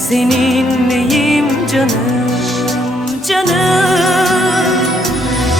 Seninleyim canım, canım?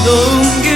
Doğum günü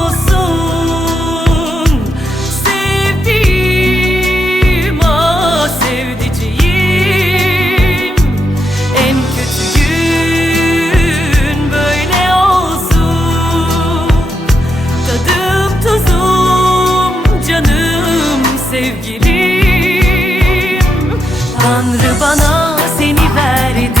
bana seni verdi.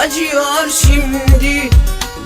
acıyor şimdi.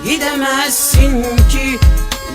Gidemezsin ki,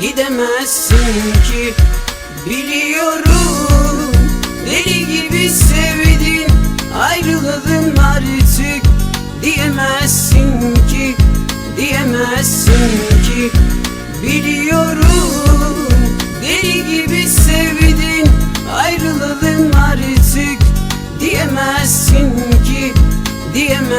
gidemezsin ki. Biliyorum deli gibi seviyorum.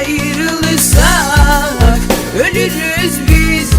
ayrılırsak ölürüz biz.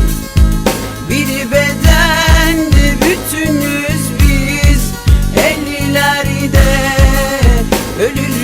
Bir bedende bütünüz biz. Ellilerde ölürüz.